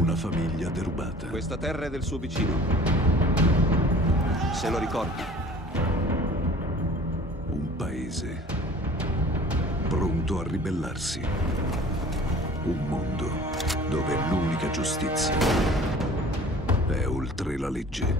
Una famiglia derubata. Questa terra è del suo vicino. Se lo ricordi. Un paese pronto a ribellarsi. Un mondo dove l'unica giustizia è oltre la legge.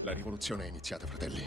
La rivoluzione è iniziata, fratelli.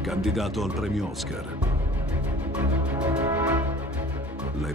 Candidato al premio Oscar.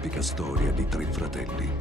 L'epica storia di tre fratelli.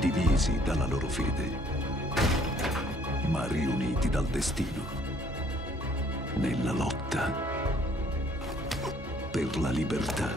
Divisi dalla loro fede, ma riuniti dal destino. Nella lotta per la libertà.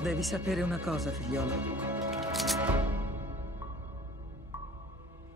Devi sapere una cosa, figliolo.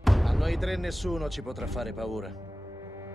A noi tre nessuno ci potrà fare paura.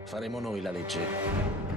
Faremo noi la legge.